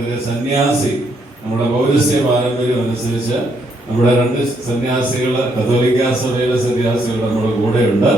നമുക്കൊരു സന്യാസി നമ്മുടെ പൗരസ്യ പാരമ്പര്യം അനുസരിച്ച് നമ്മുടെ രണ്ട് സന്യാസികൾ കത്തോലിക്ക സഭയിലെ സന്യാസികൾ നമ്മുടെ കൂടെയുണ്ട്.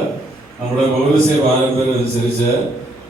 നമ്മുടെ പൗരസ്യ പാരമ്പര്യം അനുസരിച്ച്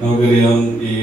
നമുക്കറിയാം ഈ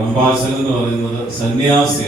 റംബാശൻ എന്ന് പറയുന്നത് സന്യാസി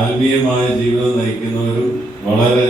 ആത്മീയമായ ജീവിതം നയിക്കുന്നവരും വളരെ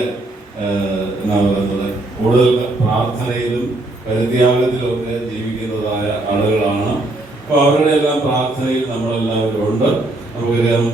എന്നാ പറയുന്നത് കൂടുതൽ പ്രാർത്ഥനയിലും പരിത്യാഗത്തിലും ഒക്കെ ജീവിക്കുന്നതായ ആളുകളാണ്. അപ്പോൾ അവരുടെ എല്ലാം പ്രാർത്ഥനയിൽ നമ്മളെല്ലാവരും ഉണ്ട്. നമുക്കറിയാം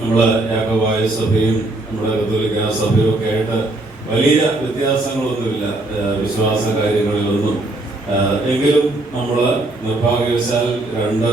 നമ്മുടെ യാക്കോബായ സഭയും നമ്മുടെ കത്തോലിക്ക സഭയും ഒക്കെ ആയിട്ട് വലിയ വ്യത്യാസങ്ങളൊന്നുമില്ല വിശ്വാസ കാര്യങ്ങളിലൊന്നും. എങ്കിലും നമ്മൾ നിർഭാഗ്യവശാൽ രണ്ട്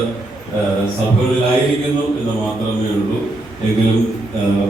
സഭകളിലായിരിക്കുന്നു എന്ന് മാത്രമേ ഉള്ളൂ. എങ്കിലും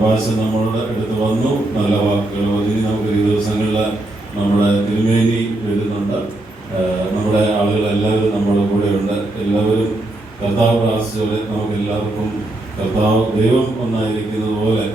ഭാഷ നമ്മളുടെ അടുത്ത് വന്നു നല്ല വാക്കുകൾ ഇനി നമുക്ക് ഈ ദിവസങ്ങളിൽ നമ്മുടെ തിരുമേനി വരുന്നുണ്ട്. നമ്മുടെ ആളുകൾ എല്ലാവരും നമ്മുടെ കൂടെ ഉണ്ട് എല്ലാവരും കർത്താവ് പ്രാർത്ഥിച്ചവരെ നമുക്ക് എല്ലാവർക്കും കർത്താവ് ദൈവം ഒന്നായിരിക്കുന്നത് പോലെ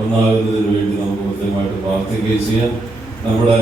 ഒന്നാകുന്നതിന് വേണ്ടി നമുക്ക് കൃത്യമായിട്ട് പ്രാർത്ഥിക്കുകയും ചെയ്യാം. നമ്മുടെ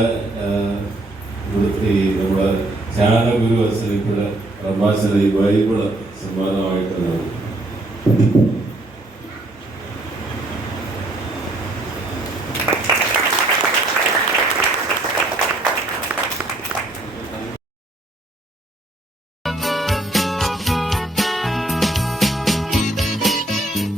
ഇവിടുത്തെ ഈ നമ്മുടെ ധ്യാന ഗുരു അച്ഛനിക്കൂടെ പ്രഭാഷണ ഈ ബൈബിൾ സമ്മാനമായിട്ട് നൽകും